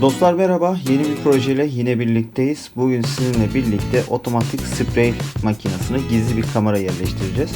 Dostlar merhaba. Yeni bir projeyle yine birlikteyiz. Bugün sizinle birlikte otomatik sprey makinesine gizli bir kamera yerleştireceğiz.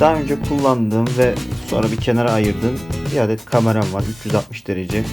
Daha önce kullandığım ve sonra bir kenara ayırdığım bir adet kameram var. 360 derece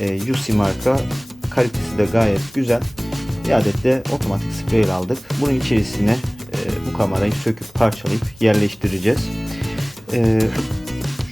e, UC marka. Kalitesi de gayet güzel. Bir adet de otomatik sprey aldık. Bunun içerisine e, bu kamerayı söküp parçalayıp yerleştireceğiz. E,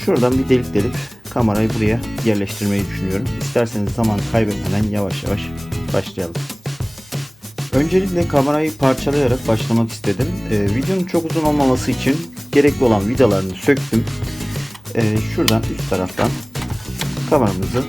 şuradan bir delik delip kamerayı buraya yerleştirmeyi düşünüyorum. İsterseniz zaman kaybetmeden yavaş yavaş başlayalım. Öncelikle kamerayı parçalayarak başlamak istedim. Ee, videonun çok uzun olmaması için gerekli olan vidalarını söktüm. Ee, şuradan üst taraftan kameramızı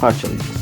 parçalayacağız.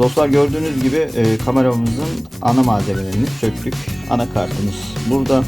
Dostlar gördüğünüz gibi e, kameramızın ana malzemelerini söktük. Anakartımız burada.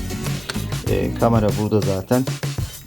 E, kamera burada zaten.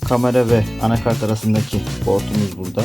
Kamera ve anakart arasındaki portumuz burada.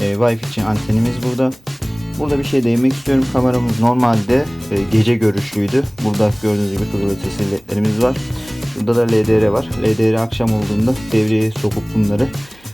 E, Wi-Fi için antenimiz burada. Burada bir şey değinmek istiyorum. Kameramız normalde e, gece görüşlüydü. Burada gördüğünüz gibi kızılötesi ledlerimiz var. Burada da LDR var. LDR akşam olduğunda devreye sokup bunları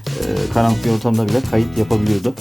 e, karanlık bir ortamda bile kayıt yapabiliyordu.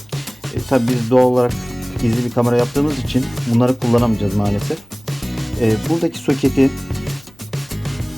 E, tabii biz doğal olarak gizli bir kamera yaptığımız için bunları kullanamayacağız maalesef. E, buradaki soketi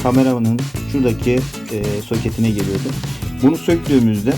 kameranın şuradaki e, soketine geliyordu. Bunu söktüğümüzde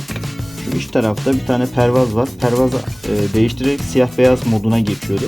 şu iç tarafta bir tane pervaz var. Pervazı e, değiştirerek siyah beyaz moduna geçiyordu.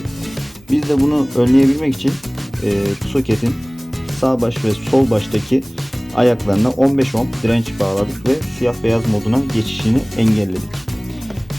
Biz de bunu önleyebilmek için e, bu soketin sağ baş ve sol baştaki ayaklarına 15 ohm direnç bağladık ve siyah beyaz moduna geçişini engelledik.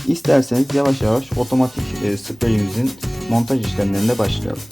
İsterseniz yavaş yavaş otomatik e, spreyimizin montaj işlemlerine başlayalım.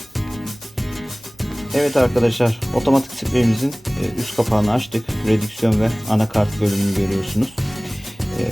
Evet arkadaşlar otomatik spreyimizin e, üst kapağını açtık. Redüksiyon ve anakart bölümünü görüyorsunuz. E,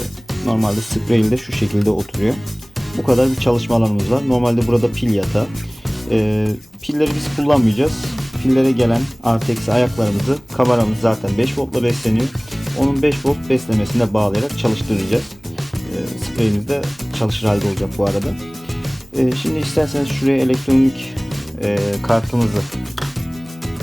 normalde sprey de şu şekilde oturuyor. Bu kadar bir çalışmalarımız var. Normalde burada pil yatağı. E, pilleri biz kullanmayacağız. Pillere gelen artı eksi ayaklarımızı kameramız zaten 5 voltla besleniyor. Onun 5 volt beslemesine bağlayarak çalıştıracağız. Spreyimiz de çalışır halde olacak bu arada. E, şimdi isterseniz şuraya elektronik e, kartımızı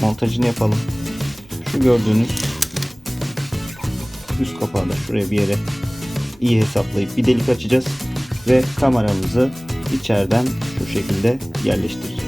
montajını yapalım. Şu gördüğünüz üst kapağı da şuraya bir yere iyi hesaplayıp bir delik açacağız ve kameramızı içeriden şu şekilde yerleştireceğiz.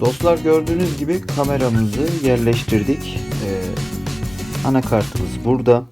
Dostlar gördüğünüz gibi kameramızı yerleştirdik. Ee, anakartımız burada.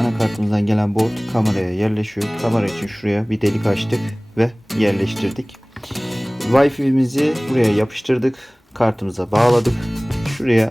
Anakartımızdan gelen board kameraya yerleşiyor. Kamera için şuraya bir delik açtık ve yerleştirdik. Wi-Fi'mizi buraya yapıştırdık. Kartımıza bağladık. Şuraya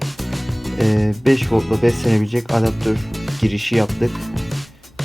e, 5 voltla beslenebilecek adaptör girişi yaptık.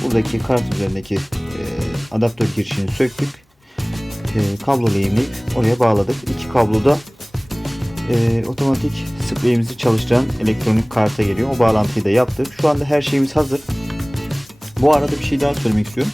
Buradaki kart üzerindeki e, adaptör girişini söktük. E, kablo lehimleyip oraya bağladık. İki kablo da e, otomatik spreyimizi çalıştıran elektronik karta geliyor. O bağlantıyı da yaptık. Şu anda her şeyimiz hazır. Bu arada bir şey daha söylemek istiyorum.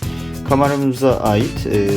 Kameramıza ait e,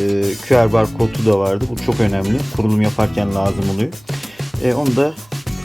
QR barkodu da vardı. Bu çok önemli. Kurulum yaparken lazım oluyor. E, onu da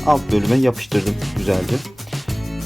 alt bölüme yapıştırdım güzelce.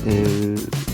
E,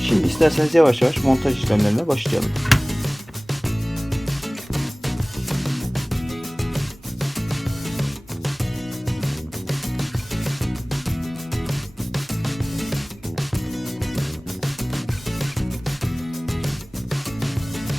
şimdi isterseniz yavaş yavaş montaj işlemlerine başlayalım.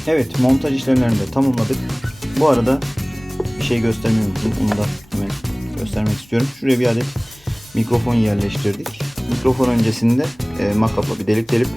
Evet montaj işlemlerini de tamamladık. Bu arada bir şey göstermeyi unuttum. Onu da hemen göstermek istiyorum. Şuraya bir adet mikrofon yerleştirdik. Mikrofon öncesinde e, makapla bir delik delip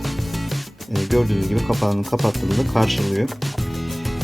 e, gördüğünüz gibi kapağını kapattığımızda karşılıyor.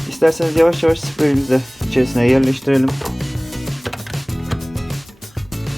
İsterseniz yavaş yavaş spreyimizi içerisine yerleştirelim.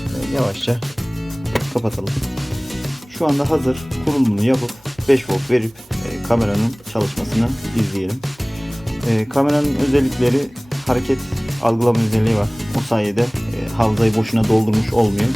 Ve yavaşça kapatalım. Şu anda hazır. Kurulumunu yapıp 5 volt verip kameranın çalışmasını izleyelim. E, kameranın özellikleri hareket algılama özelliği var. O sayede e, hafızayı boşuna doldurmuş olmuyor.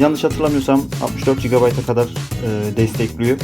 Yanlış hatırlamıyorsam 64 GB'a kadar e, destekliyor.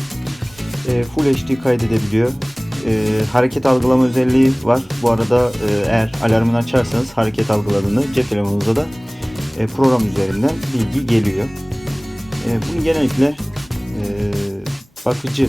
E, Full HD kaydedebiliyor. E, hareket algılama özelliği var. Bu arada e, eğer alarmını açarsanız hareket algıladığını cep telefonunuzda da e, program üzerinden bilgi geliyor. E, bunu genellikle e, bakıcı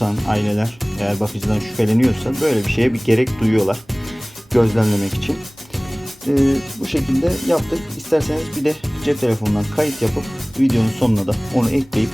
tutan aileler eğer bakıcıdan şüpheleniyorsa böyle bir şeye bir gerek duyuyorlar gözlemlemek için. Ee, bu şekilde yaptık. İsterseniz bir de cep telefonundan kayıt yapıp videonun sonuna da onu ekleyip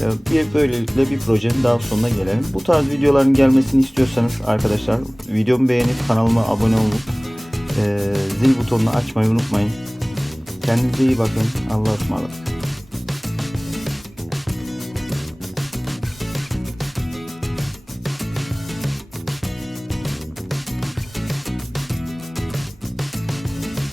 e, bir böylelikle bir projenin daha sonuna gelelim. Bu tarz videoların gelmesini istiyorsanız arkadaşlar videomu beğenip kanalıma abone olup e, zil butonunu açmayı unutmayın. Kendinize iyi bakın. Allah'a ısmarladık.